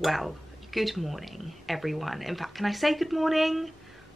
Well, good morning, everyone. In fact, can I say good morning?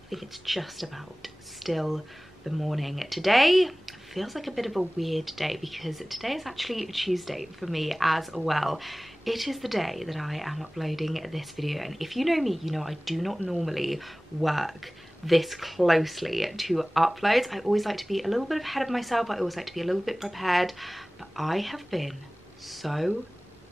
I think it's just about still the morning. Today feels like a bit of a weird day because today is actually Tuesday for me as well. It is the day that I am uploading this video and if you know me, you know I do not normally work this closely to uploads. I always like to be a little bit ahead of myself. I always like to be a little bit prepared, but I have been so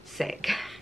sick,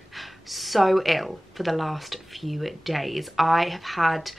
so ill for the last few days. I have had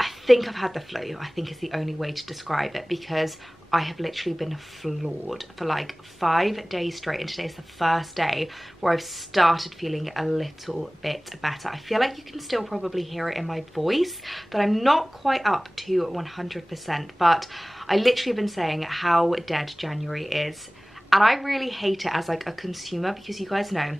I think I've had the flu, I think is the only way to describe it because I have literally been floored for like five days straight and today's the first day where I've started feeling a little bit better. I feel like you can still probably hear it in my voice that I'm not quite up to 100% but I literally have been saying how dead January is and I really hate it as like a consumer because you guys know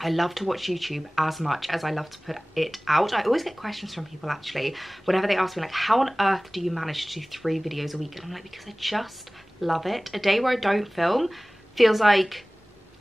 I love to watch YouTube as much as I love to put it out. I always get questions from people actually whenever they ask me like how on earth do you manage to do three videos a week and I'm like because I just love it. A day where I don't film feels like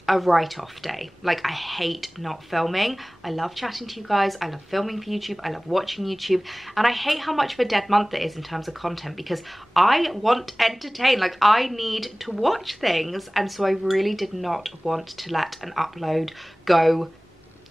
a write-off day. Like I hate not filming. I love chatting to you guys. I love filming for YouTube. I love watching YouTube. And I hate how much of a dead month it is in terms of content because I want to entertain. Like I need to watch things. And so I really did not want to let an upload go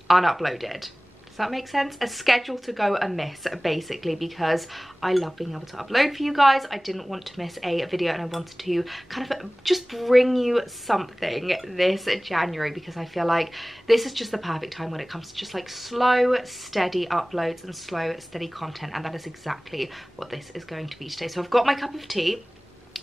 unuploaded does that make sense? A schedule to go amiss, basically, because I love being able to upload for you guys. I didn't want to miss a video and I wanted to kind of just bring you something this January because I feel like this is just the perfect time when it comes to just like slow, steady uploads and slow, steady content. And that is exactly what this is going to be today. So I've got my cup of tea.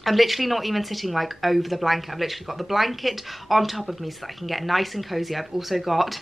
I'm literally not even sitting like over the blanket. I've literally got the blanket on top of me so that I can get nice and cozy. I've also got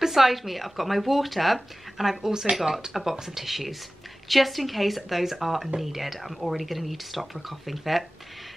Beside me, I've got my water and I've also got a box of tissues just in case those are needed. I'm already going to need to stop for a coughing fit.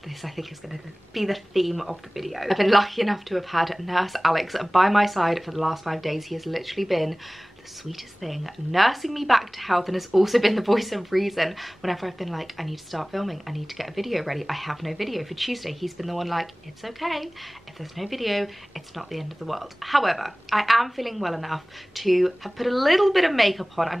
This I think is going to be the theme of the video. I've been lucky enough to have had Nurse Alex by my side for the last five days. He has literally been the sweetest thing, nursing me back to health and has also been the voice of reason whenever I've been like, I need to start filming, I need to get a video ready. I have no video for Tuesday. He's been the one like, it's okay. If there's no video, it's not the end of the world. However, I am feeling well enough to have put a little bit of makeup on. I'm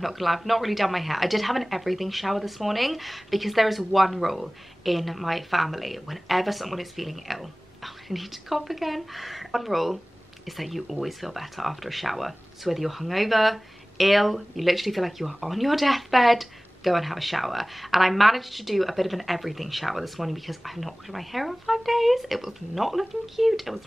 not gonna lie, I've not really done my hair. I did have an everything shower this morning because there is one rule in my family whenever someone is feeling ill. Oh, I need to cough again. One rule is that you always feel better after a shower. So whether you're hungover, ill, you literally feel like you are on your deathbed, go and have a shower. And I managed to do a bit of an everything shower this morning because I've not washed my hair in five days. It was not looking cute. It was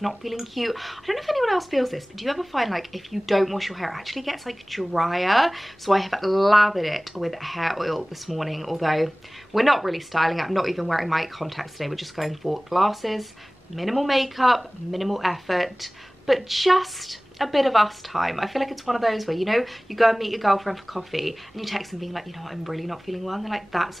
not feeling cute. I don't know if anyone else feels this, but do you ever find like if you don't wash your hair, it actually gets like drier? So I have lathered it with hair oil this morning, although we're not really styling. I'm not even wearing my contacts today. We're just going for glasses, minimal makeup, minimal effort, but just a bit of us time. I feel like it's one of those where, you know, you go and meet your girlfriend for coffee and you text them being like, you know what, I'm really not feeling well. And they're like, that's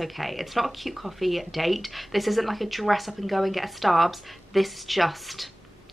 okay. It's not a cute coffee date. This isn't like a dress up and go and get a Starbs. This is just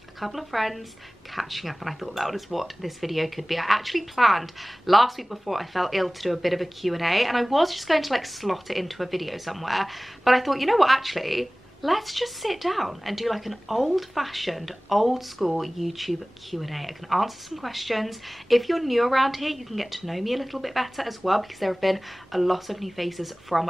a couple of friends catching up and I thought that was what this video could be. I actually planned last week before I felt ill to do a bit of a Q&A and I was just going to like slot it into a video somewhere but I thought you know what actually let's just sit down and do like an old-fashioned old school youtube q&a i can answer some questions. If you're new around here you can get to know me a little bit better as well because there have been a lot of new faces from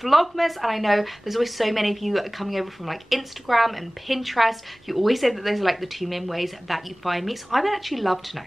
vlogmas and i know there's always so many of you coming over from like instagram and pinterest. You always say that those are like the two main ways that you find me so i would actually love to know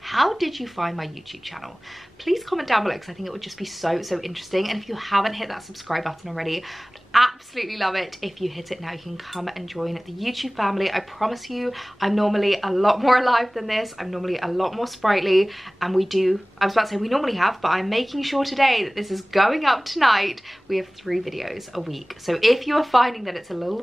how did you find my YouTube channel? Please comment down below because I think it would just be so, so interesting. And if you haven't hit that subscribe button already, I'd absolutely love it if you hit it now. You can come and join the YouTube family. I promise you, I'm normally a lot more alive than this. I'm normally a lot more sprightly. And we do, I was about to say we normally have, but I'm making sure today that this is going up tonight. We have three videos a week. So if you are finding that it's a little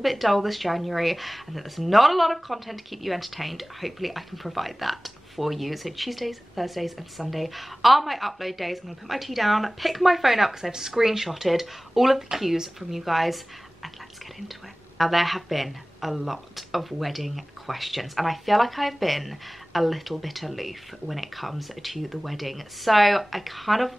bit dull this January and that there's not a lot of content to keep you entertained, hopefully I can provide that for you. So Tuesdays, Thursdays and Sunday are my upload days. I'm gonna put my tea down, pick my phone up because I've screenshotted all of the cues from you guys and let's get into it. Now there have been a lot of wedding questions and I feel like I've been a little bit aloof when it comes to the wedding. So I kind of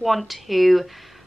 want to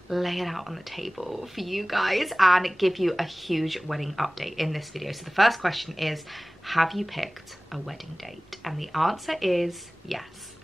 lay it out on the table for you guys and give you a huge wedding update in this video. So the first question is, have you picked a wedding date? And the answer is yes.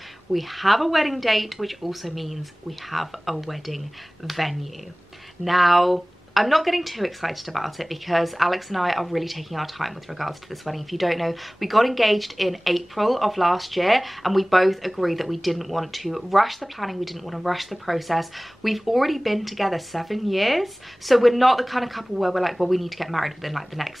we have a wedding date, which also means we have a wedding venue. Now, I'm not getting too excited about it because Alex and I are really taking our time with regards to this wedding. If you don't know, we got engaged in April of last year and we both agreed that we didn't want to rush the planning, we didn't want to rush the process. We've already been together seven years, so we're not the kind of couple where we're like, well, we need to get married within like the next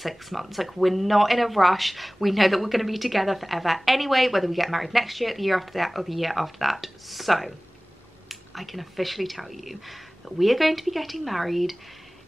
six months. Like we're not in a rush. We know that we're going to be together forever anyway, whether we get married next year, the year after that, or the year after that. So I can officially tell you that we are going to be getting married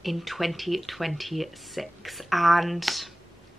in 2026 and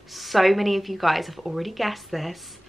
so many of you guys have already guessed this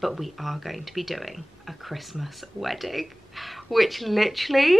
but we are going to be doing a Christmas wedding which literally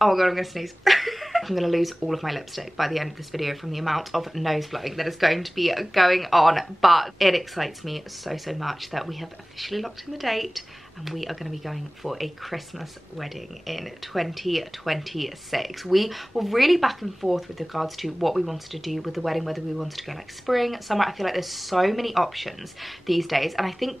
oh my god I'm gonna sneeze. I'm gonna lose all of my lipstick by the end of this video from the amount of nose blowing that is going to be going on. But it excites me so so much that we have officially locked in the date and we are going to be going for a Christmas wedding in 2026. We were really back and forth with regards to what we wanted to do with the wedding, whether we wanted to go like spring, summer. I feel like there's so many options these days. And I think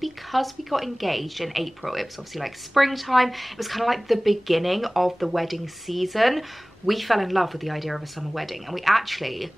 because we got engaged in April, it was obviously like springtime. It was kind of like the beginning of the wedding season. We fell in love with the idea of a summer wedding and we actually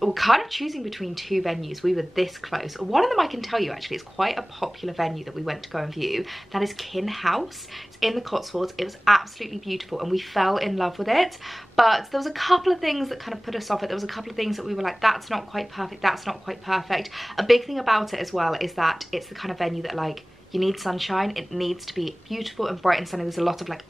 we're kind of choosing between two venues. We were this close. One of them I can tell you actually is quite a popular venue that we went to go and view. That is Kin House. It's in the Cotswolds. It was absolutely beautiful and we fell in love with it. But there was a couple of things that kind of put us off it. There was a couple of things that we were like, that's not quite perfect. That's not quite perfect. A big thing about it as well is that it's the kind of venue that like you need sunshine. It needs to be beautiful and bright and sunny. There's a lot of like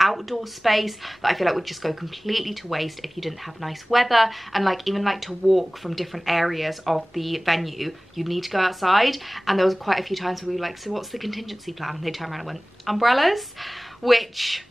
outdoor space that i feel like would just go completely to waste if you didn't have nice weather. And like even like to walk from different areas of the venue you'd need to go outside. And there was quite a few times where we were like so what's the contingency plan? And they turned around and went umbrellas which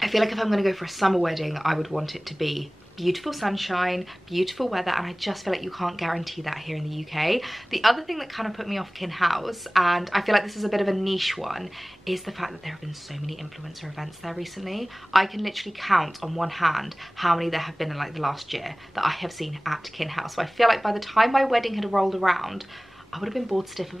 I feel like if I'm going to go for a summer wedding, I would want it to be beautiful sunshine, beautiful weather, and I just feel like you can't guarantee that here in the UK. The other thing that kind of put me off Kin House, and I feel like this is a bit of a niche one, is the fact that there have been so many influencer events there recently. I can literally count on one hand how many there have been in like the last year that I have seen at Kin House. So I feel like by the time my wedding had rolled around, I would have been bored stiff of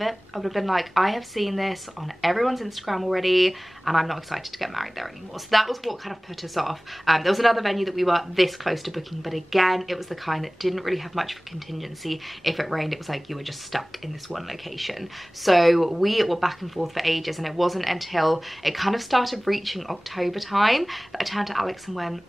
it. I would have been like, I have seen this on everyone's Instagram already and I'm not excited to get married there anymore. So that was what kind of put us off. Um, there was another venue that we were this close to booking, but again, it was the kind that didn't really have much a contingency. If it rained, it was like you were just stuck in this one location. So we were back and forth for ages and it wasn't until it kind of started reaching October time that I turned to Alex and went,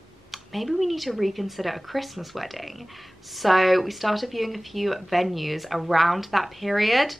maybe we need to reconsider a Christmas wedding. So we started viewing a few venues around that period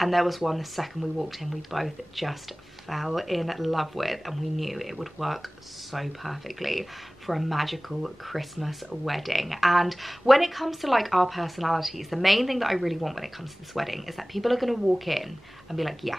and there was one the second we walked in we both just fell in love with and we knew it would work so perfectly for a magical Christmas wedding. And when it comes to like our personalities, the main thing that I really want when it comes to this wedding is that people are gonna walk in and be like, yeah,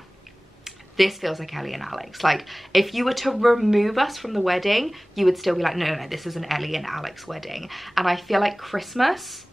this feels like Ellie and Alex. Like, if you were to remove us from the wedding, you would still be like, no, no, no, this is an Ellie and Alex wedding. And I feel like Christmas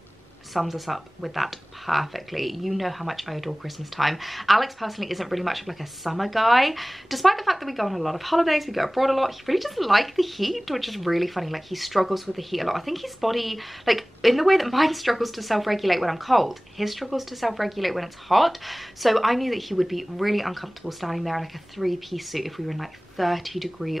sums us up with that perfectly. You know how much I adore Christmas time. Alex personally isn't really much of like a summer guy. Despite the fact that we go on a lot of holidays, we go abroad a lot, he really doesn't like the heat, which is really funny. Like he struggles with the heat a lot. I think his body, like in the way that mine struggles to self-regulate when I'm cold, his struggles to self-regulate when it's hot. So I knew that he would be really uncomfortable standing there in like a three-piece suit if we were in like 30 degree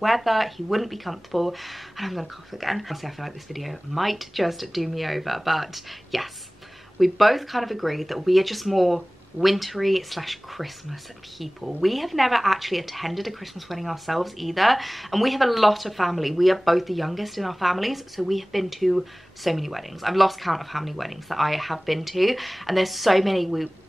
weather he wouldn't be comfortable and i'm gonna cough again honestly i feel like this video might just do me over but yes we both kind of agreed that we are just more wintry slash Christmas people. We have never actually attended a Christmas wedding ourselves either and we have a lot of family. We are both the youngest in our families so we have been to so many weddings. I've lost count of how many weddings that I have been to and there's so many we,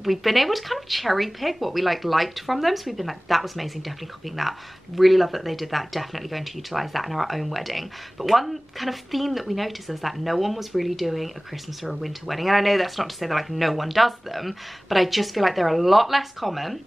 we've been able to kind of cherry pick what we like liked from them so we've been like that was amazing definitely copying that really love that they did that definitely going to utilize that in our own wedding but one kind of theme that we noticed is that no one was really doing a Christmas or a winter wedding and I know that's not to say that like no one does them but I just feel like they're a lot less common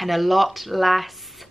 and a lot less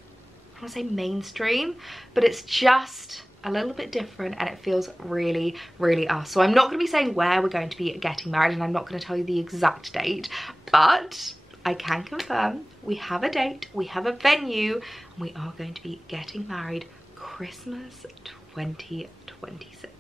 I want to say mainstream but it's just a little bit different and it feels really really us. So i'm not going to be saying where we're going to be getting married and i'm not going to tell you the exact date but i can confirm we have a date we have a venue and we are going to be getting married christmas 2026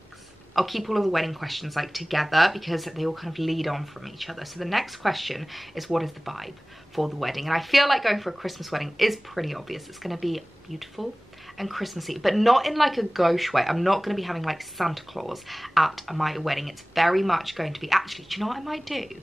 I'll keep all of the wedding questions like together because they all kind of lead on from each other. So the next question is what is the vibe for the wedding? And I feel like going for a Christmas wedding is pretty obvious. It's gonna be beautiful and Christmassy, but not in like a gauche way. I'm not gonna be having like Santa Claus at my wedding. It's very much going to be, actually, do you know what I might do?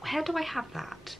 Where do I have that?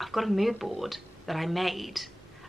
I've got a mood board that I made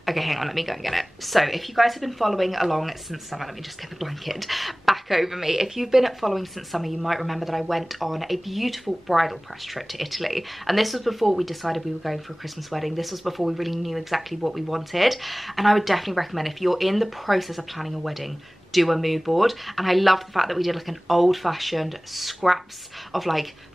Okay, hang on, let me go and get it. So if you guys have been following along since summer, let me just get the blanket back over me. If you've been following since summer, you might remember that I went on a beautiful bridal press trip to Italy. And this was before we decided we were going for a Christmas wedding. This was before we really knew exactly what we wanted. And I would definitely recommend if you're in the process of planning a wedding, do a mood board. And I love the fact that we did like an old fashioned scraps of like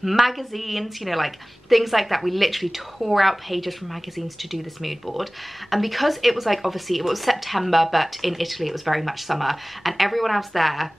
magazines you know like things like that. We literally tore out pages from magazines to do this mood board. And because it was like obviously it was September but in Italy it was very much summer. And everyone else there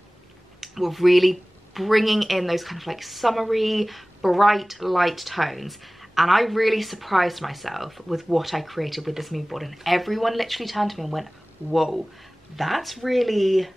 were really bringing in those kind of like summery bright light tones. And I really surprised myself with what I created with this mood board. And everyone literally turned to me and went whoa that's really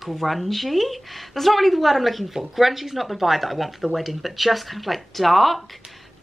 grungy. That's not really the word I'm looking for. Grungy is not the vibe that I want for the wedding, but just kind of like dark,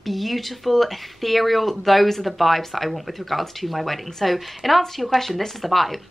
beautiful, ethereal. Those are the vibes that I want with regards to my wedding. So in answer to your question, this is the vibe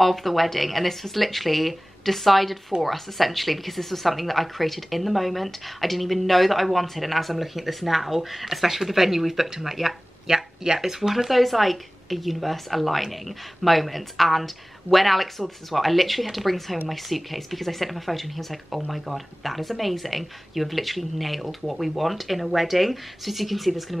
of the wedding. And this was literally decided for us essentially because this was something that I created in the moment. I didn't even know that I wanted. And as I'm looking at this now, especially with the venue we've booked, I'm like, yeah, yeah, yeah. It's one of those like a universe aligning moment. And when Alex saw this as well I literally had to bring this home in my suitcase because I sent him a photo and he was like oh my god that is amazing. You have literally nailed what we want in a wedding. So as you can see there's gonna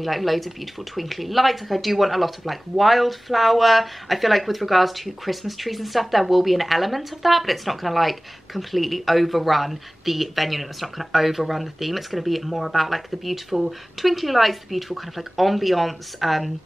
be like loads of beautiful twinkly lights. Like I do want a lot of like wildflower. I feel like with regards to Christmas trees and stuff there will be an element of that but it's not gonna like completely overrun the venue. And it's not gonna overrun the theme. It's gonna be more about like the beautiful twinkly lights the beautiful kind of like ambiance um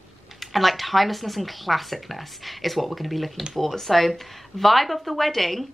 and like timelessness and classicness is what we're going to be looking for. So vibe of the wedding,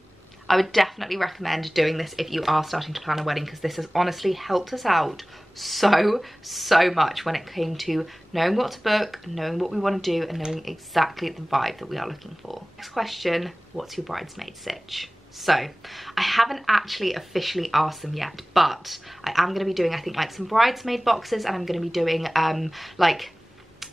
I would definitely recommend doing this if you are starting to plan a wedding because this has honestly helped us out so, so much when it came to knowing what to book, knowing what we want to do and knowing exactly the vibe that we are looking for. Next question, what's your bridesmaid sitch? So I haven't actually officially asked them yet, but I am going to be doing, I think, like some bridesmaid boxes and I'm going to be doing um, like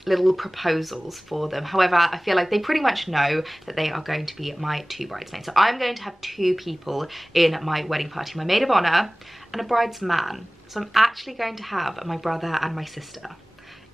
little proposals for them. However, I feel like they pretty much know that they are going to be my two bridesmaids. So I'm going to have two people in my wedding party, my maid of honor and a bridesman. So I'm actually going to have my brother and my sister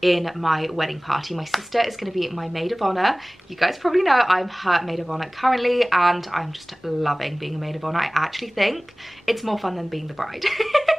in my wedding party. My sister is going to be my maid of honor. You guys probably know I'm her maid of honor currently and I'm just loving being a maid of honor. I actually think it's more fun than being the bride.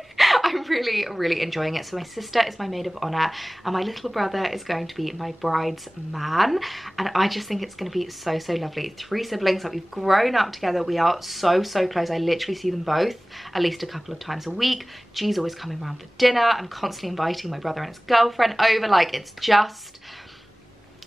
Really, really enjoying it. So my sister is my maid of honor and my little brother is going to be my bride's man. And I just think it's going to be so, so lovely. Three siblings that we've grown up together. We are so, so close. I literally see them both at least a couple of times a week. G's always coming around for dinner. I'm constantly inviting my brother and his girlfriend over. Like it's just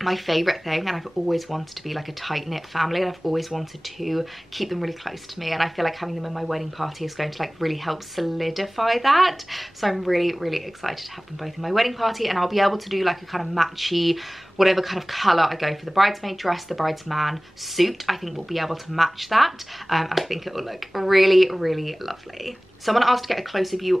my favorite thing and I've always wanted to be like a tight-knit family and I've always wanted to keep them really close to me and I feel like having them in my wedding party is going to like really help solidify that so I'm really really excited to have them both in my wedding party and I'll be able to do like a kind of matchy whatever kind of color I go for the bridesmaid dress the bridesman suit I think we'll be able to match that um, I think it will look really really lovely Someone asked to get a closer view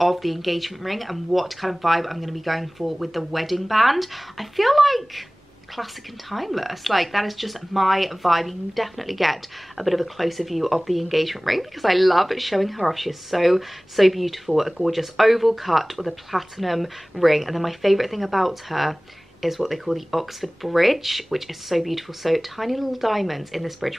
of the engagement ring and what kind of vibe I'm going to be going for with the wedding band. I feel like classic and timeless like that is just my vibe you can definitely get a bit of a closer view of the engagement ring because I love showing her off she's so so beautiful a gorgeous oval cut with a platinum ring and then my favorite thing about her is what they call the Oxford Bridge, which is so beautiful. So tiny little diamonds in this bridge,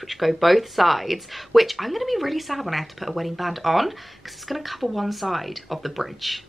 which go both sides, which I'm gonna be really sad when I have to put a wedding band on because it's gonna cover one side of the bridge.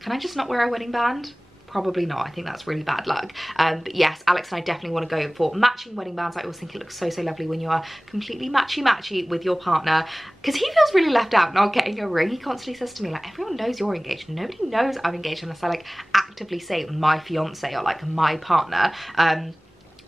Can I just not wear a wedding band? Probably not. I think that's really bad luck. Um, but yes, Alex and I definitely want to go for matching wedding bands. I always think it looks so, so lovely when you are completely matchy-matchy with your partner because he feels really left out not getting a ring. He constantly says to me, like, everyone knows you're engaged. Nobody knows I'm engaged unless I, like, actively say my fiance or, like, my partner. Um,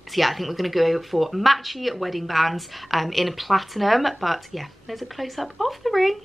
so yeah, I think we're going to go for matchy wedding bands um, in platinum. But yeah, there's a close-up of the ring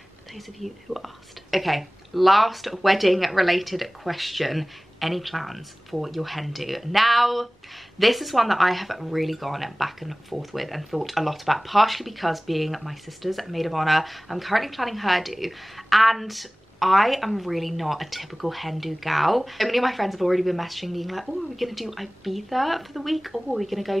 for those of you who asked. Okay, last wedding related question any plans for your hen do. Now, this is one that I have really gone back and forth with and thought a lot about, partially because being my sister's maid of honor, I'm currently planning her do. And I am really not a typical hen do gal. So many of my friends have already been messaging me like, oh, are we gonna do Ibiza for the week? Oh, are we gonna go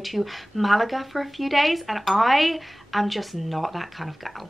to Malaga for a few days? And I am just not that kind of gal.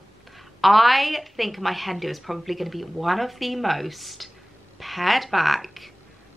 I think my hen do is probably gonna be one of the most pared back,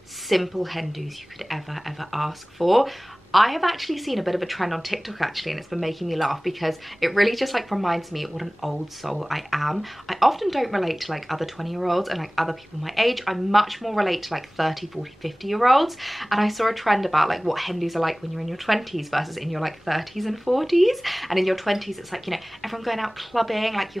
simple hen do's you could ever, ever ask for. I have actually seen a bit of a trend on TikTok actually and it's been making me laugh because it really just like reminds me what an old soul I am. I often don't relate to like other 20 year olds and like other people my age. I much more relate to like 30, 40, 50 year olds and I saw a trend about like what hen do's are like when you're in your 20s versus in your like 30s and 40s and in your 20s it's like you know everyone going out clubbing like you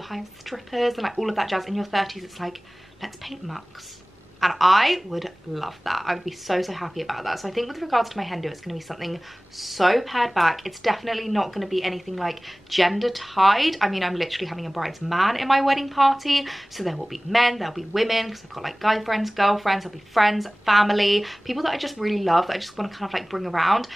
hire strippers and like all of that jazz in your 30s it's like let's paint mugs and I would love that. I would be so, so happy about that. So I think with regards to my hen do, it's going to be something so pared back. It's definitely not going to be anything like gender tied. I mean, I'm literally having a bride's man in my wedding party. So there will be men, there'll be women, because I've got like guy friends, girlfriends, there'll be friends, family, people that I just really love that I just want to kind of like bring around.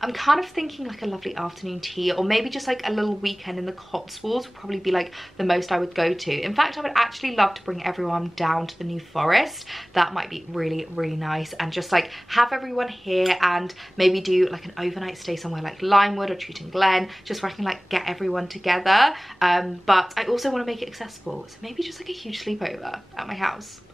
I'm kind of thinking like a lovely afternoon tea or maybe just like a little weekend in the Cotswolds would probably be like the most I would go to. In fact, I would actually love to bring everyone down to the New Forest. That might be really, really nice and just like have everyone here and maybe do like an overnight stay somewhere like Limewood or Chewton Glen, just where I can like get everyone together. Um, but I also want to make it accessible. So maybe just like a huge sleepover at my house.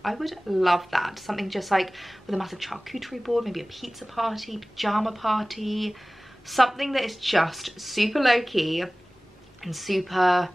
I would love that. Something just like with a massive charcuterie board, maybe a pizza party, pajama party, something that is just super low key and super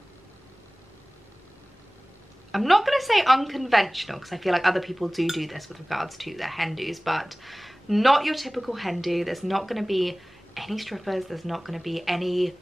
I'm not going to say unconventional because I feel like other people do do this with regards to their hen dos, but not your typical hen do. There's not going to be any strippers. There's not going to be any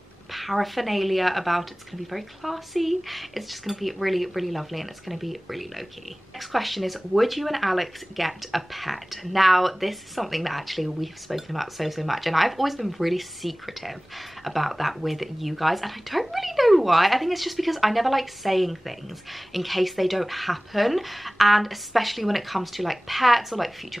paraphernalia about it. It's going to be very classy. It's just going to be really, really lovely and it's going to be really low-key. Next question is, would you and Alex get a pet? Now, this is something that actually we've spoken about so, so much and I've always been really secretive about that with you guys and I don't really know why. I think it's just because I never like saying things in case they don't happen and especially when it comes to like pets or like future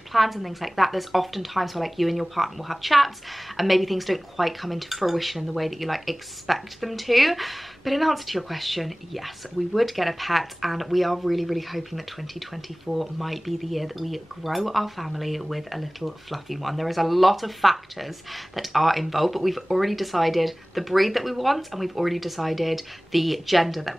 plans and things like that, there's often times where like you and your partner will have chats and maybe things don't quite come into fruition in the way that you like expect them to. But in answer to your question, yes, we would get a pet and we are really, really hoping that 2024 might be the year that we grow our family with a little fluffy one. There is a lot of factors that are involved, but we've already decided the breed that we want and we've already decided the gender that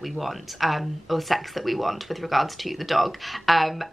we want um, or sex that we want with regards to the dog. Um,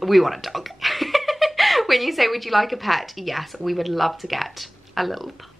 we want a dog. when you say, would you like a pet? Yes, we would love to get a little puppy.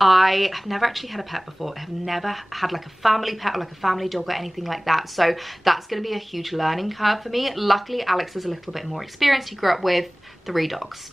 I have never actually had a pet before. I have never had like a family pet or like a family dog or anything like that. So that's going to be a huge learning curve for me. Luckily, Alex is a little bit more experienced. He grew up with three dogs.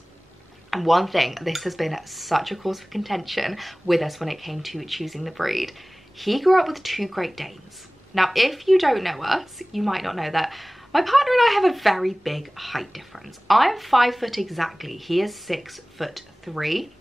And one thing, this has been such a cause for contention with us when it came to choosing the breed. He grew up with two Great Danes. Now, if you don't know us, you might not know that my partner and I have a very big height difference. I'm five foot exactly. He is six foot three.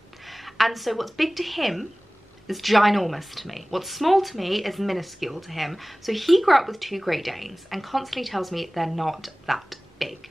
And so what's big to him is ginormous to me. What's small to me is minuscule to him. So he grew up with two Great Danes and constantly tells me they're not that big.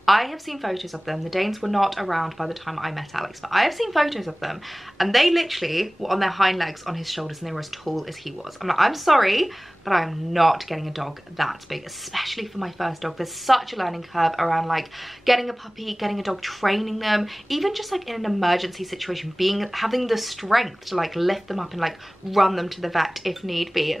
I have seen photos of them. The Danes were not around by the time I met Alex, but I have seen photos of them and they literally were on their hind legs on his shoulders and they were as tall as he was. I'm like, I'm sorry, but I'm not getting a dog that big, especially for my first dog. There's such a learning curve around like getting a puppy, getting a dog, training them, even just like in an emergency situation, being having the strength to like lift them up and like run them to the vet if need be.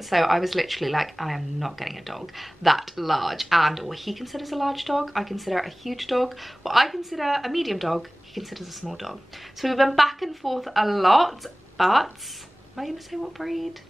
So I was literally like, I am not getting a dog that large. And what he considers a large dog, I consider a huge dog. What I consider a medium dog, he considers a small dog. So we've been back and forth a lot, but am I gonna say what breed?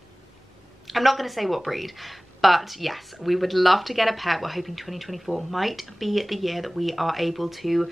I'm not going to say what breed, but yes, we would love to get a pet. We're hoping 2024 might be the year that we are able to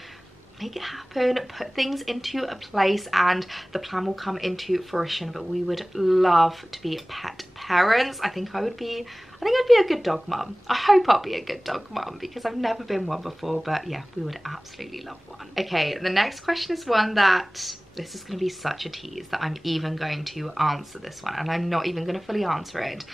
make it happen, put things into a place and the plan will come into fruition. But we would love to be pet parents. I think I would be, I think I'd be a good dog mum. I hope I'll be a good dog mum because I've never been one before. But yeah, we would absolutely love one. Okay, the next question is one that this is going to be such a tease that I'm even going to answer this one and I'm not even going to fully answer it.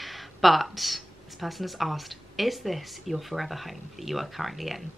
But this person has asked, is this your forever home that you are currently in?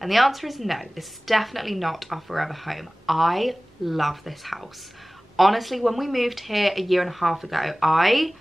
And the answer is no, this is definitely not our forever home. I love this house. Honestly, when we moved here a year and a half ago, I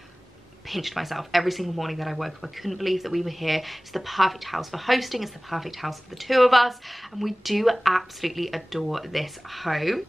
pinched myself every single morning that I woke up. I couldn't believe that we were here. It's the perfect house for hosting. It's the perfect house for the two of us. And we do absolutely adore this home.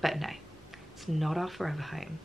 But no, it's not our forever home.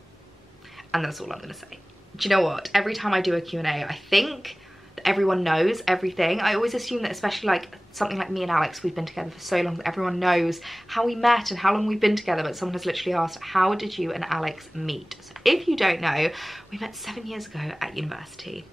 And that's all I'm to say. Do you know what? Every time I do a Q&A, I think everyone knows everything. I always assume that especially like something like me and Alex, we've been together for so long that everyone knows how we met and how long we've been together, but someone has literally asked, how did you and Alex meet? So if you don't know, we met seven years ago at university.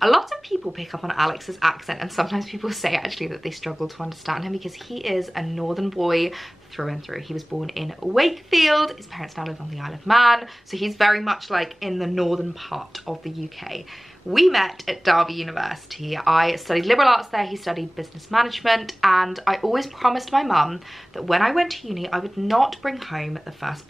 A lot of people pick up on Alex's accent and sometimes people say actually that they struggle to understand him because he is a northern boy through and through. He was born in Wakefield. His parents now live on the Isle of Man. So he's very much like in the northern part of the UK. We met at Derby University. I studied liberal arts there, he studied business management, and I always promised my mum that when I went to uni, I would not bring home the first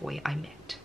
boy I met.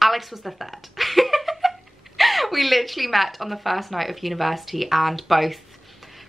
Alex was the third. we literally met on the first night of university and both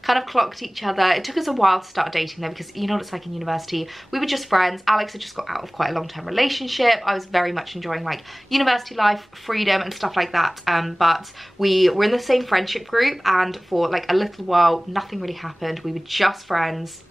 kind of clocked each other. It took us a while to start dating though because you know what it's like in university. We were just friends. Alex had just got out of quite a long-term relationship. I was very much enjoying like university life, freedom and stuff like that. Um, but we were in the same friendship group and for like a little while, nothing really happened. We were just friends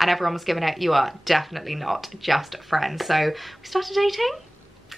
and everyone was giving it, you are definitely not just friends. So we started dating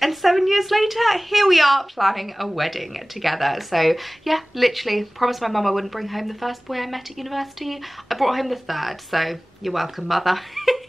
and seven years later, here we are planning a wedding together. So yeah, literally promised my mum I wouldn't bring home the first boy I met at university. I brought home the third, so you're welcome, mother.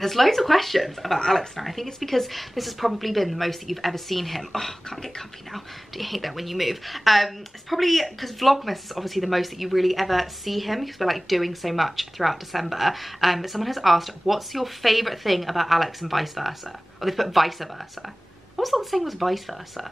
There's loads of questions about Alex now. I think it's because this has probably been the most that you've ever seen him. Oh, can't get comfy now. Do you hate that when you move? Um, it's probably because Vlogmas is obviously the most that you really ever see him because we're like doing so much throughout December. Um, but someone has asked, what's your favorite thing about Alex and vice versa? Or they put vice versa. Was not saying was vice versa.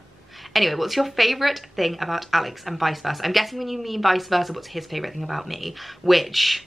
Anyway, what's your favourite thing about Alex and vice versa? I'm guessing when you mean vice versa, what's his favourite thing about me? Which,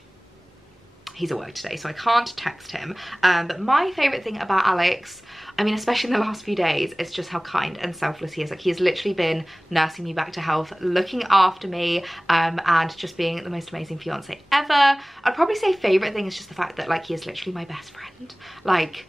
he's at work today, so I can't text him. Um, but my favourite thing about Alex, I mean, especially in the last few days, is just how kind and selfless he is. Like, he has literally been nursing me back to health, looking after me, um, and just being the most amazing fiance ever. I'd probably say favourite thing is just the fact that, like, he is literally my best friend. Like,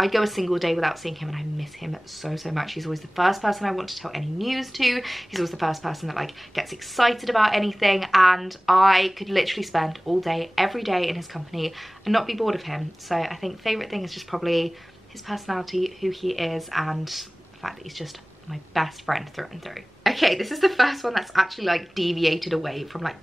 I go a single day without seeing him and I miss him so, so much. He's always the first person I want to tell any news to. He's always the first person that like gets excited about anything and I could literally spend all day, every day in his company and not be bored of him. So I think favourite thing is just probably his personality, who he is and the fact that he's just my best friend through and through. Okay, this is the first one that's actually like deviated away from like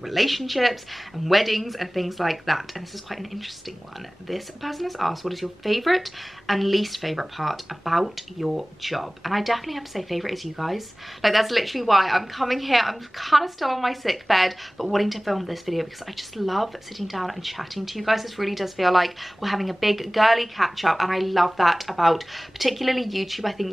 relationships and weddings and things like that. And this is quite an interesting one. This person has asked, what is your favorite and least favorite part about your job? And I definitely have to say favorite is you guys. Like that's literally why I'm coming here. I'm kind of still on my sick bed, but wanting to film this video because I just love sitting down and chatting to you guys. This really does feel like we're having a big girly catch up. And I love that about particularly YouTube. I think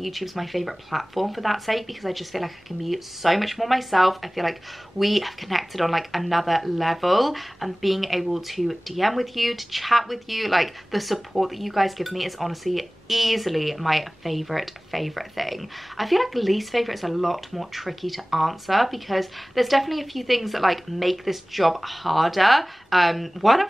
YouTube's my favorite platform for that sake because I just feel like I can be so much more myself. I feel like we have connected on like another level and being able to DM with you, to chat with you, like the support that you guys give me is honestly easily my favorite favorite thing. I feel like least favorite is a lot more tricky to answer because there's definitely a few things that like make this job harder um one of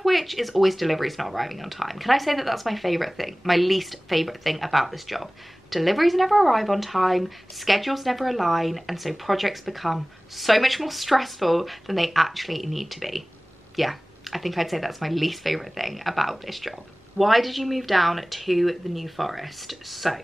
which is always deliveries not arriving on time. Can i say that that's my favorite thing my least favorite thing about this job deliveries never arrive on time, schedules never align, and so projects become so much more stressful than they actually need to be. Yeah, I think I'd say that's my least favorite thing about this job. Why did you move down to the New Forest? So,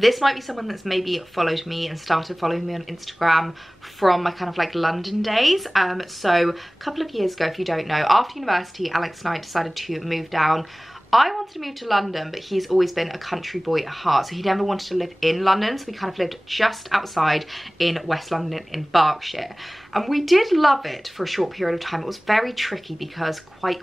this might be someone that's maybe followed me and started following me on Instagram from my kind of like London days. Um, so a couple of years ago, if you don't know, after university, Alex and I decided to move down I wanted to move to London, but he's always been a country boy at heart. So he never wanted to live in London. So we kind of lived just outside in West London in Berkshire. And we did love it for a short period of time. It was very tricky because quite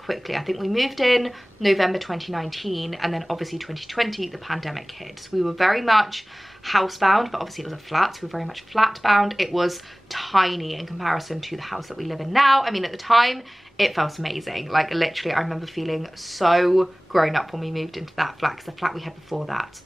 quickly, I think we moved in November 2019 and then obviously 2020, the pandemic hit. So we were very much housebound, but obviously it was a flat, so we were very much flat bound. It was tiny in comparison to the house that we live in now. I mean, at the time, it felt amazing. Like literally, I remember feeling so grown up when we moved into that flat because the flat we had before that,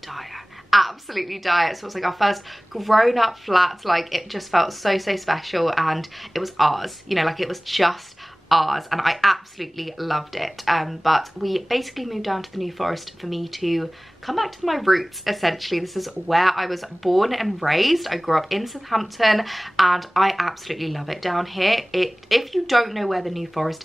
dire absolutely dire. So it was like our first grown-up flat. Like it just felt so so special and it was ours. You know like it was just ours and I absolutely loved it. Um, but we basically moved down to the New Forest for me to come back to my roots essentially. This is where I was born and raised. I grew up in Southampton and I absolutely love it down here. It, if you don't know where the New Forest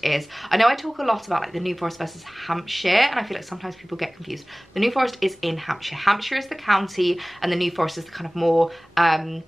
is, I know I talk a lot about like the New Forest versus Hampshire and I feel like sometimes people get confused. The New Forest is in Hampshire. Hampshire is the county and the New Forest is the kind of more um,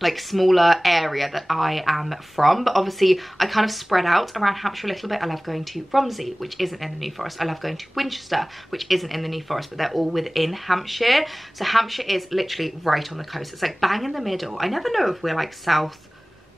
like smaller area that I am from. But obviously I kind of spread out around Hampshire a little bit. I love going to Romsey which isn't in the New Forest. I love going to Winchester which isn't in the New Forest but they're all within Hampshire. So Hampshire is literally right on the coast. It's like bang in the middle. I never know if we're like south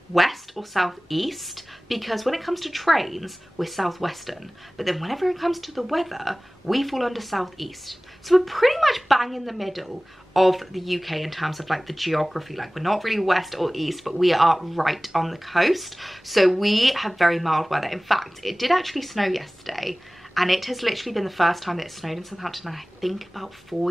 west or southeast because when it comes to trains we're southwestern but then whenever it comes to the weather we fall under southeast so we're pretty much bang in the middle of the UK in terms of like the geography. Like we're not really west or east, but we are right on the coast. So we have very mild weather. In fact, it did actually snow yesterday and it has literally been the first time that it snowed in Southampton I think about four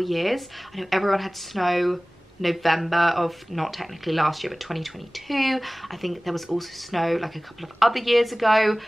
years. I know everyone had snow November of not technically last year but 2022 I think there was also snow like a couple of other years ago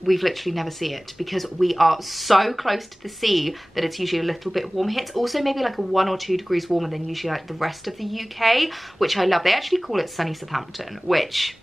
we've literally never see it because we are so close to the sea that it's usually a little bit warm here. It's also maybe like a one or two degrees warmer than usually like the rest of the UK, which I love. They actually call it sunny Southampton, which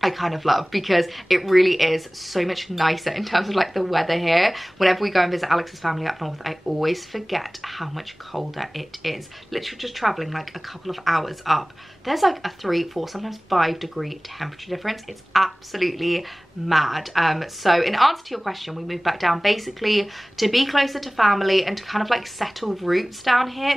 I kind of love because it really is so much nicer in terms of like the weather here. Whenever we go and visit Alex's family up north, I always forget how much colder it is. Literally just traveling like a couple of hours up. There's like a three, four, sometimes five degree temperature difference. It's absolutely mad. Um, so in answer to your question, we moved back down basically to be closer to family and to kind of like settle roots down here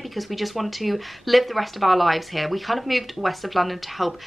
because we just want to live the rest of our lives here. We kind of moved west of London to help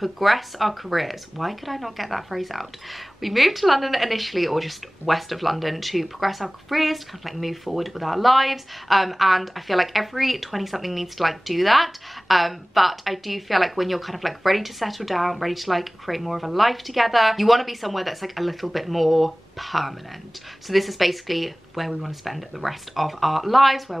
progress our careers. Why could I not get that phrase out? We moved to London initially or just west of London to progress our careers, to kind of like move forward with our lives. Um, and I feel like every 20 something needs to like do that. Um, but I do feel like when you're kind of like ready to settle down, ready to like create more of a life together, you want to be somewhere that's like a little bit more permanent. So this is basically where we want to spend the rest of our lives, where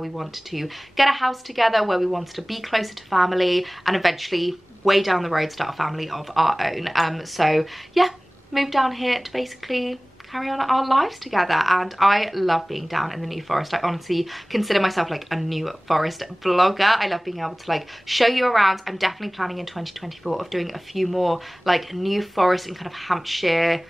we want to get a house together, where we want to be closer to family and eventually way down the road start a family of our own. Um, so yeah, moved down here to basically carry on our lives together and I love being down in the New Forest. I honestly consider myself like a New Forest vlogger. I love being able to like show you around. I'm definitely planning in 2024 of doing a few more like New Forest and kind of Hampshire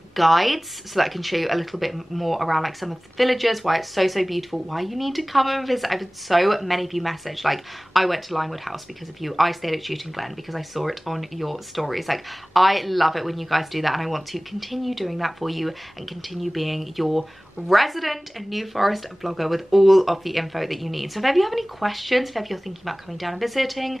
guides so that I can show you a little bit more around like some of the villages, why it's so, so beautiful, why you need to come and visit. I've had so many of you message, like I went to Limewood House because of you. I stayed at Chewton Glen because I saw it on your stories. Like I love it when you guys do that and I want to continue doing that for you and continue being your resident and New Forest blogger with all of the info that you need. So if ever you have any questions, if ever you're thinking about coming down and visiting,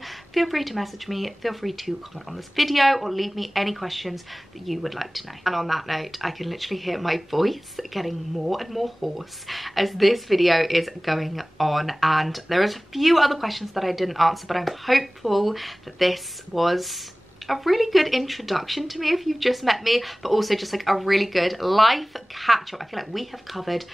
feel free to message me, feel free to comment on this video or leave me any questions that you would like to know. And on that note, I can literally hear my voice getting more and more hoarse as this video is going on and there is a few other questions that I didn't answer but I'm hopeful that this was a really good introduction to me if you've just met me but also just like a really good life catch-up. I feel like we have covered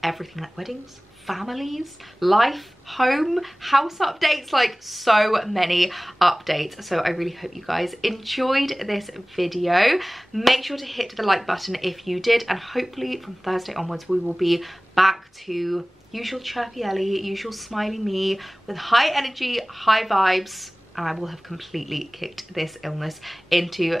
everything like weddings families life home house updates like so many updates. So i really hope you guys enjoyed this video. Make sure to hit the like button if you did and hopefully from thursday onwards we will be back to usual chirpy ellie usual smiley me with high energy high vibes I will have completely kicked this illness into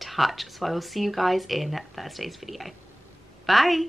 touch. So I will see you guys in Thursday's video. Bye!